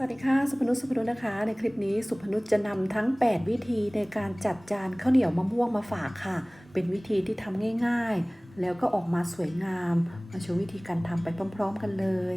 สวัสดีค่ะ สุพนุสุพนุนะคะ ในคลิปนี้สุพนุจะนำทั้ง 8 วิธีในการจัดจานข้าวเหนียวมะม่วงมาฝากค่ะ เป็นวิธีที่ทำง่ายๆ แล้วก็ออกมาสวยงาม มาชว์วิธีการทำไปพร้อม ๆ กันเลย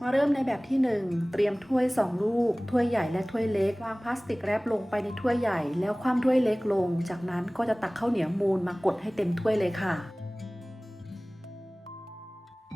มาเริ่มในแบบที่ 1 เตรียมถ้วย 2 ลูก ถ้วยใหญ่และถ้วยเล็ก วางพลาสติกแรปลงไปในถ้วยใหญ่ แล้วคว่ำถ้วยเล็กลง จากนั้นก็จะตักข้าวเหนียวมูนมากดให้เต็มถ้วยเลยค่ะ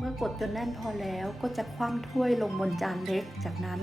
มื่อกดจนแน่นพอแล้วก็จะคว่ำถ้วยลงบนจานเล็ก จากนั้น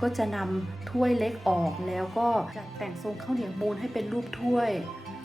ก็จะนำถ้วยเล็กออกแล้วก็จัดแต่งทรงข้าวเหนียวมูนให้เป็นรูปถ้วย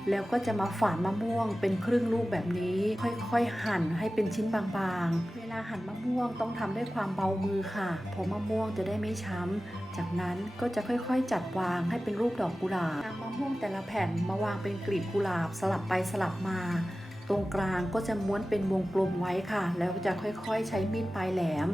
แล้วก็จะมาฝานมะม่วง เป็นครึ่งลูกแบบนี้ ค่อยๆ หั่นให้เป็นชิ้นบางๆ เวลาหั่นมะม่วงต้องทำด้วยความเบามือค่ะเพราะมะม่วงจะได้ไม่ช้ำจากนั้นก็จะค่อยๆ จัดวางให้เป็นรูปดอกกุหลาบนำมะม่วงแต่ละแผ่นมาวางเป็นกลีบกุหลาบสลับไปสลับมา ตรงกลางก็จะม้วนเป็นวงกลมไว้ค่ะ แล้วจะค่อยๆ ใช้มีดปลายแหลม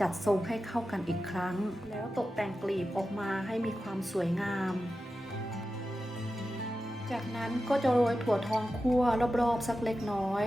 จัดทรงให้เข้ากันอีกครั้ง แล้วตกแต่งกลีบออกมาให้มีความสวยงาม จากนั้นก็จะโรยถั่วทองคั่วรอบๆสักเล็กน้อย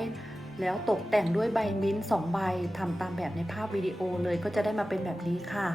แล้วตกแต่งด้วยใบมิ้นท์สองใบทำตามแบบในภาพวิดีโอเลยก็จะได้มาเป็นแบบนี้ค่ะ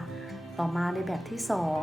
ต่อมาในแบบที่สอง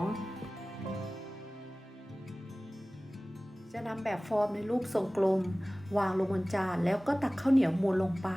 จะนำแบบฟอร์มในรูปทรงกลม วางลงบนจาน แล้วก็ตักข้าวเหนียวมูนลงไป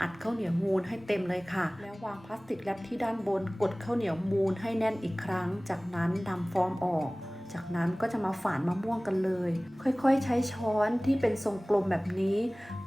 อัดข้าวเหนียวมูนให้เต็มเลยค่ะ แล้ววางพลาสติกแรปที่ด้านบนกดข้าวเหนียวมูนให้แน่นอีกครั้ง จากนั้นนำฟอร์มออก จากนั้นก็จะมาฝานมะม่วงกันเลย ค่อยๆ ใช้ช้อนที่เป็นทรงกลมแบบนี้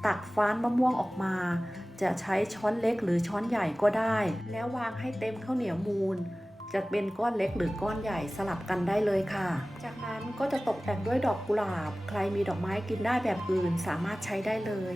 ตักฟ้านมะม่วงออกมา จะใช้ช้อนเล็กหรือช้อนใหญ่ก็ได้ แล้ววางให้เต็มข้าวเหนียวมูน จะเป็นก้อนเล็กหรือก้อนใหญ่สลับกันได้เลยค่ะ จากนั้นก็จะตกแต่งด้วยดอกกุหลาบ ใครมีดอกไม้กินได้แบบอื่นสามารถใช้ได้เลย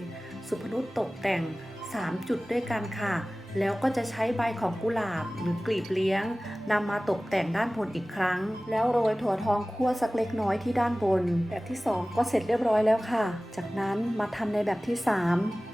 สุพนุษตกแต่ง 3 จุดด้วยกันค่ะ แล้วก็จะใช้ใบของกุหลาบหรือกลีบเลี้ยงนำมาตกแต่งด้านบนอีกครั้ง แล้วโรยถั่วทองคั่วสักเล็กน้อยที่ด้านบน แบบที่ 2 ก็เสร็จเรียบร้อยแล้วค่ะ จากนั้นมาทำในแบบที่ 3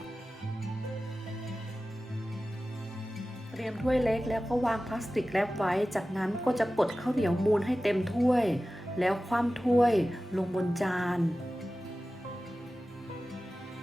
รียมถ้วยเล็กแล้วก็วางพลาสติกแรปไว้ จากนั้นก็จะกดข้าวเหนียวมูนให้เต็มถ้วย แล้วคว่ำถ้วยลงบนจาน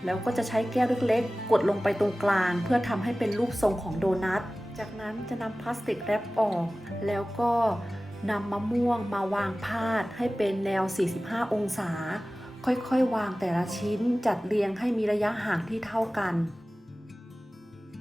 แล้วก็จะใช้แก้วเล็กๆ กดลงไปตรงกลาง เพื่อทำให้เป็นรูปทรงของโดนัท จากนั้นจะนำพลาสติกแรปออก แล้วก็นำมะม่วงมาวางพาดให้เป็นแนว 45 องศา ค่อยๆ วางแต่ละชิ้นจัดเรียงให้มีระยะห่างที่เท่ากัน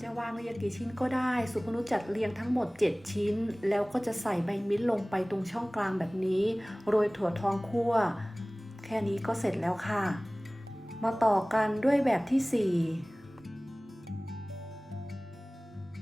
จะวางเรียงกี่ชิ้นก็ได้ สุพนุจัดเรียงทั้งหมด 7 ชิ้น แล้วก็จะใส่ใบมิ้นท์ลงไปตรงช่องกลางแบบนี้ โรยถั่วทองคั่ว แค่นี้ก็เสร็จแล้วค่ะ มาต่อกันด้วยแบบที่ 4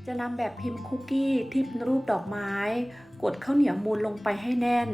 จะนำแบบพิมพ์คุกกี้ที่เป็นรูปดอกไม้ กดข้าวเหนียวมูนลงไปให้แน่น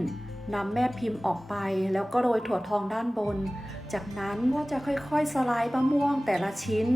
นำแม่พิมพ์ออกไป แล้วก็โรยถั่วทองด้านบน จากนั้นก็จะค่อยๆสไลด์มะม่วงแต่ละชิ้น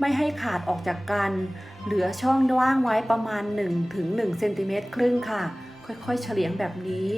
ไม่ให้ขาดออกจากกัน เหลือช่องว่างไว้ประมาณ1ถึง1เซนติเมตรครึ่งค่ะ ค่อยๆเฉลียงแบบนี้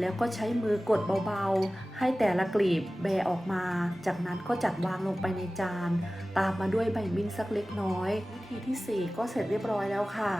แล้วก็ใช้มือกดเบาๆ ให้แต่ละกลีบแบออกมา จากนั้นก็จัดวางลงไปในจาน ตามมาด้วยใบมิ้นสักเล็กน้อย วิธีที่ 4 ก็เสร็จเรียบร้อยแล้วค่ะ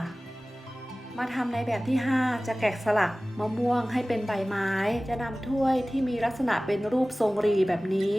มาทำในแบบที่ 5 จะแกะสลักมะม่วงให้เป็นใบไม้ จะนำถ้วยที่มีลักษณะเป็นรูปทรงรีแบบนี้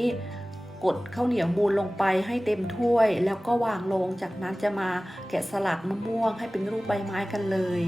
กดข้าวเหนียวมูลลงไปให้เต็มถ้วย แล้วก็วางลง จากนั้นจะมาแกะสลักมะม่วงให้เป็นรูปใบไม้กันเลย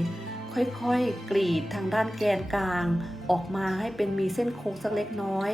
ค่อยๆ กรีดทางด้านแกนกลาง ออกมาให้เป็นมีเส้นโค้งสักเล็กน้อย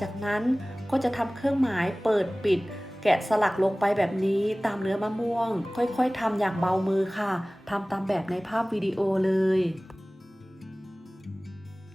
จากนั้นก็จะทำเครื่องหมายเปิดปิด แกะสลักลงไปแบบนี้ตามเนื้อมะม่วง ค่อยๆทำอย่างเบามือค่ะทำตามแบบในภาพวิดีโอเลย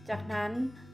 จากนั้น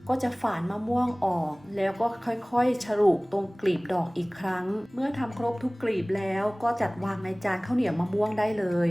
ก็จะฝานมะม่วงออก แล้วก็ค่อยๆ ฉลุตรงกลีบดอกอีกครั้ง เมื่อทำครบทุกกลีบแล้วก็จัดวางในจานข้าวเหนียวมะม่วงได้เลย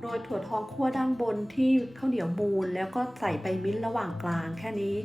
โรยถั่วทองคั่วด้านบนที่ข้าวเหนียวมูนแล้วก็ใส่ใบมิ้นระหว่างกลางแค่นี้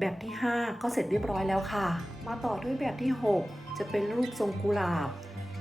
แบบที่ 5 ก็เสร็จเรียบร้อยแล้วค่ะ มาต่อด้วยแบบที่ 6 จะเป็นรูปทรงกุหลาบ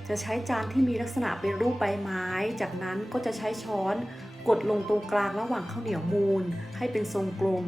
จะใช้จานที่มีลักษณะเป็นรูปใบไม้ จากนั้นก็จะใช้ช้อนกดลงตรงกลางระหว่างข้าวเหนียวมูนให้เป็นทรงกลม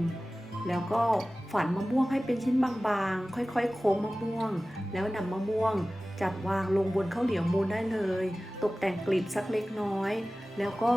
แล้วก็ฝันมะม่วงให้เป็นชิ้นบางๆ ค่อยๆ โค้งมะม่วง แล้วนำมะม่วง จัดวางลงบนข้าวเหนียวมูนได้เลย ตกแต่งกลีบสักเล็กน้อย แล้วก็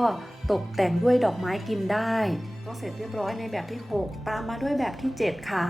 ตกแต่งด้วยดอกไม้กินได้ก็เสร็จเรียบร้อยในแบบที่ 6 ตามมาด้วยแบบที่ 7 ค่ะ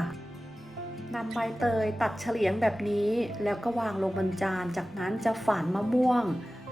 นำใบเตยตัดเฉลียงแบบนี้ แล้วก็วางลงบนจาน จากนั้นจะฝานมะม่วง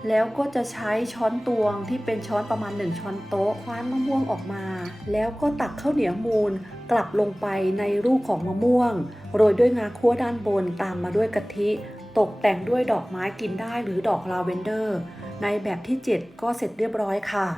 แล้วก็จะใช้ช้อนตวงที่เป็นช้อนประมาณ 1 ช้อนโต๊ะคว้านมะม่วงออกมา แล้วก็ตักข้าวเหนียวมูนกลับลงไปในรูของมะม่วง โรยด้วยงาคั่วด้านบนตามมาด้วยกะทิ ตกแต่งด้วยดอกไม้กินได้หรือดอกลาเวนเดอร์ ในแบบที่ 7 ก็เสร็จเรียบร้อยค่ะ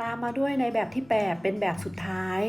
ตามมาด้วยในแบบที่ 8 เป็นแบบสุดท้าย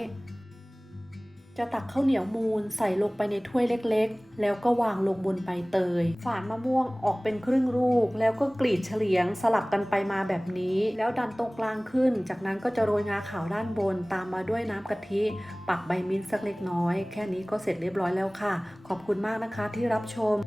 จะตักข้าวเหนียวมูนใส่ลงไปในถ้วยเล็กๆ แล้วก็วางลงบนใบเตย ฝานมะม่วงออกเป็นครึ่งลูก แล้วก็กรีดเฉลียงสลับกันไปมาแบบนี้ แล้วดันตรงกลางขึ้น จากนั้นก็จะโรยงาขาวด้านบน ตามมาด้วยน้ำกะทิ ปักใบมิ้นท์สักเล็กน้อย แค่นี้ก็เสร็จเรียบร้อยแล้วค่ะ ขอบคุณมากนะคะที่รับชม